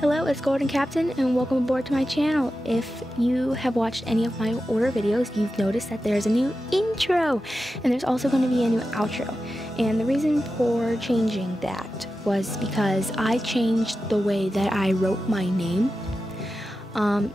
it's Golden Captain and welcome aboard to my channel. If you have watched any of my order videos, you've noticed that there's a new intro and there's also going to be a new outro. And the reason for changing that was because I changed the way that I wrote my name um,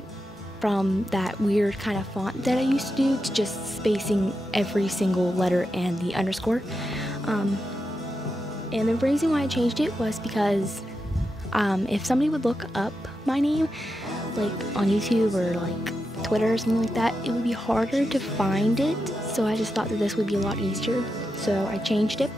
from that weird kind of font that I used to do to just spacing every single letter and the underscore. Um, and the reason why I changed it was because um, if somebody would look up my name, like on YouTube or like Twitter or something like that, it would be harder to find it. So I just thought that this would be a lot easier. So I changed it.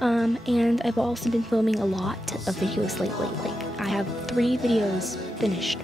Um, and I've also been filming a lot of videos lately. Like I have three videos finished.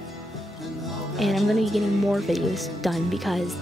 And I'm going to be getting more videos done because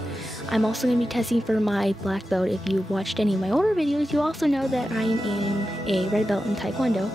I'm also going to be testing for my black belt. If you've watched any of my older videos, you also know that I am in a red belt in Taekwondo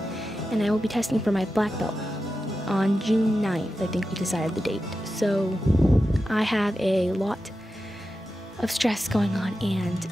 and I will be testing for my black belt on June 9th. I think we decided the date. So I have a lot of stress going on and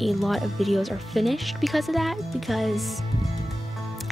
a lot of videos are finished because of that because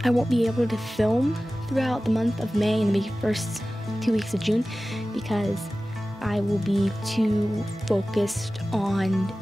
I won't be able to film throughout the month of May and the first two weeks of June because I will be too focused on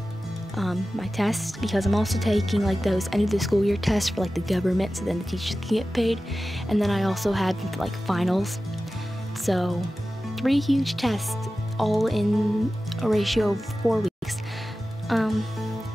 um, my tests because I'm also taking like those end of the school year tests for like the government so then the teachers can get paid. And then I also had like finals. So three huge tests all in a ratio of four weeks. Um,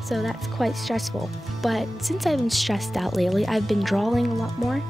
so that's quite stressful. But since I've been stressed out lately I've been drawing a lot more.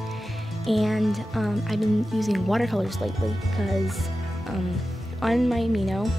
And um, I've been using watercolors lately because um, on my Amino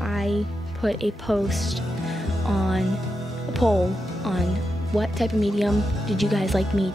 I put a post on a poll on what type of medium did you guys like me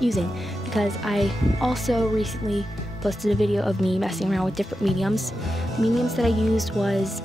using because I also recently posted a video of me messing around with different mediums. The mediums that I used was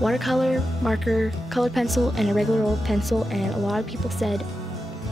watercolor, marker, colored pencil, and a regular old pencil and a lot of people said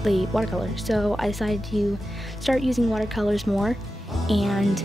the watercolor. So I decided to start using watercolors more and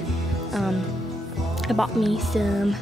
um, I bought me some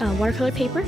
uh, watercolor paper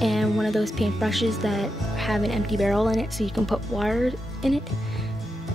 and one of those paintbrushes that have an empty barrel in it so you can put water in it.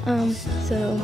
Um, so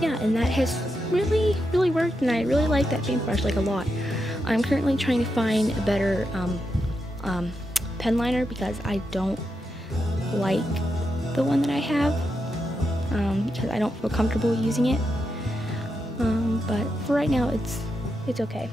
yeah, and that has really, really worked and I really like that paintbrush like a lot. I'm currently trying to find a better um, um, pen liner because I don't like the one that I have um, because I don't feel comfortable using it. Um, but for right now, it's it's okay.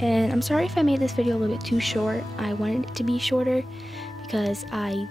And I'm sorry if I made this video a little bit too short. I wanted it to be shorter because I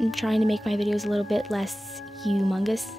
am trying to make my videos a little bit less humongous.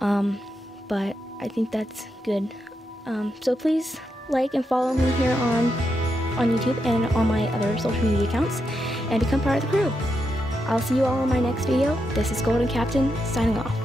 Um, but I think that's good. Um, so please like and follow me here on on YouTube and on my other social media accounts and become part of the crew. I'll see you all in my next video. This is Golden Captain signing off.